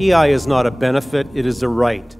EI is not a benefit, it is a right.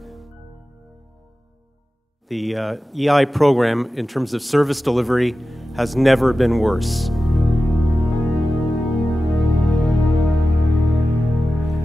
The uh, EI program, in terms of service delivery, has never been worse.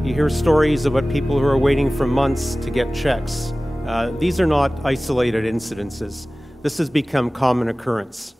You hear stories about people who are waiting for months to get checks. Uh, these are not isolated incidences. This has become common occurrence.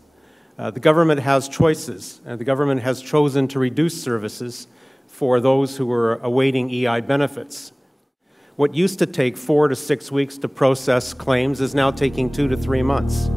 Uh, the government has choices, and the government has chosen to reduce services for those who are awaiting EI benefits. What used to take four to six weeks to process claims is now taking two to three months.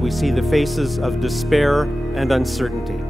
We see the faces of despair and uncertainty.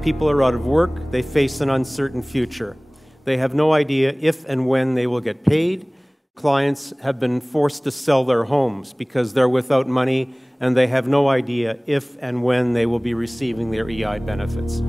People are out of work, they face an uncertain future. They have no idea if and when they will get paid. Clients have been forced to sell their homes because they're without money and they have no idea if and when they will be receiving their EI benefits.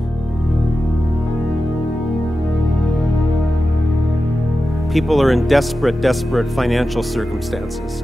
People are in desperate, desperate financial circumstances.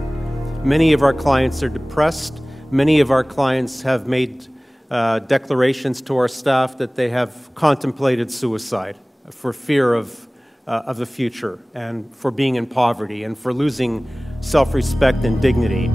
Many of our clients are depressed. Many of our clients have made uh, declarations to our staff that they have contemplated suicide for fear of, uh, of the future and for being in poverty and for losing self respect and dignity.